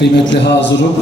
kıymetli hazurum,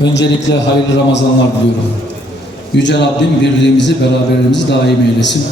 öncelikle hayırlı Ramazanlar diliyorum. Yüce Rabbim birliğimizi, beraberliğimizi daim eylesin.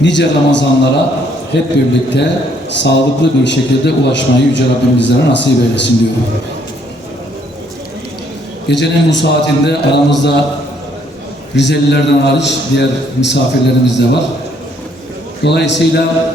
Nice Ramazanlara hep birlikte sağlıklı bir şekilde ulaşmayı Yüce Rabbim bizlere nasip eylesin diyorum. Gecenin bu saatinde aramızda Rizelilerden hariç diğer misafirlerimiz de var. Dolayısıyla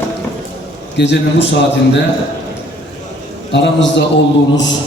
gecenin bu saatinde aramızda olduğunuz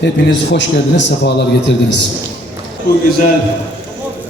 hepiniz hoş geldiniz, sefalar getirdiniz. Bu güzel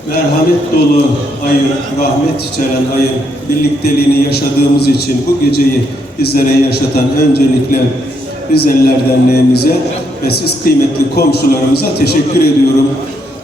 merhamet dolu ayın, rahmet içeren ayın birlikteliğini yaşadığımız için bu geceyi bizlere yaşatan öncelikle Rizeliler Derneğimize ve siz kıymetli komşularımıza teşekkür ediyorum.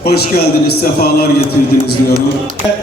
Hoş geldiniz, sefalar getirdiniz diyorum.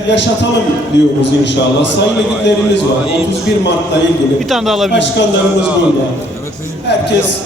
Yaşatalım diyoruz inşallah. Sayılı günlerimiz var. 31 Mart'la ilgili. Bir tane daha alabilir? Başkanlarımız burada. Herkes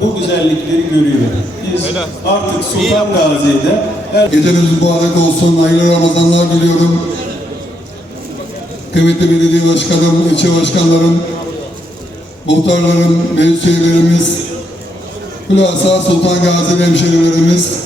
bu güzellikleri görüyor. Biz artık Sultan Gazi'de her Geceniz mübarek olsun. Hayırlı Ramazanlar diliyorum. Kıymetli belediye başkanım, ilçe başkanlarım, muhtarlarım, meclis üyelerimiz, Hülasa Sultan Gazi hemşehrilerimiz,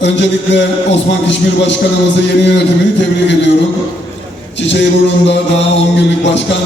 öncelikle Osman Kişmir Başkanımızı yeni yönetimini tebrik ediyorum. Çiçeği burnunda daha 10 günlük başkan.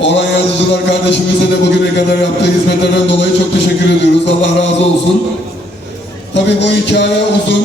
Orhan Yazıcılar kardeşimize de bugüne kadar yaptığı hizmetlerden dolayı çok teşekkür ediyoruz. Allah razı olsun. Tabii bu hikaye uzun.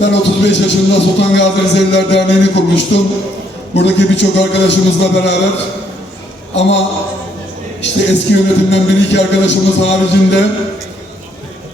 Ben 35 yaşında Sultan Gazi Rizeliler Derneği'ni kurmuştum. Buradaki birçok arkadaşımızla beraber. Ama işte eski yönetimden bir iki arkadaşımız haricinde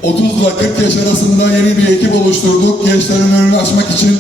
30 ile 40 yaş arasında yeni bir ekip oluşturduk. Gençlerin önünü açmak için.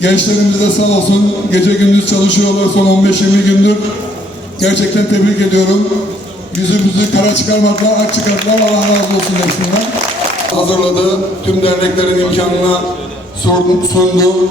Gençlerimiz de sağ olsun gece gündüz çalışıyorlar son 15-20 gündür. Gerçekten tebrik ediyorum. Yüzümüzü kara çıkarmadılar, ak çıkardılar. Allah razı olsun hepsinden. Hazırladı. Tüm derneklerin imkanına sundu. sundu.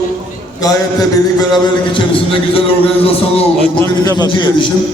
Gayet de birlik beraberlik içerisinde güzel organizasyon oldu. Bak, Bu benim ikinci gelişim.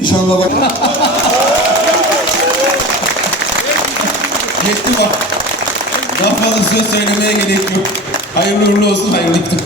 İnşallah bak. Yetti bak. Daha fazla söz söylemeye gerek yok. Hayırlı uğurlu olsun, hayırlı iftar.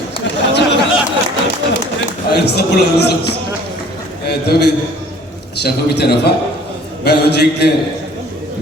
hayırlı sabırlarınız olsun. Evet tabii şaka bir tarafa. Ben öncelikle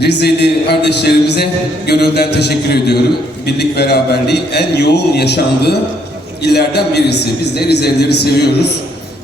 Rizeli kardeşlerimize gönülden teşekkür ediyorum. Birlik beraberliğin en yoğun yaşandığı illerden birisi. Biz de Rizelileri seviyoruz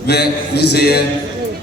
ve Rize'ye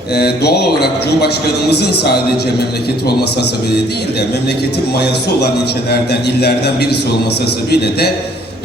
e, doğal olarak Cumhurbaşkanımızın sadece memleketi olması hasebiyle değil de memleketin mayası olan ilçelerden, illerden birisi olması hasebiyle de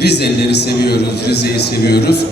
Rizelileri seviyoruz, Rize'yi seviyoruz.